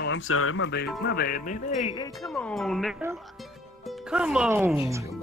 Oh, I'm sorry, my bad, my bad, man. Hey, hey, come on now, come on.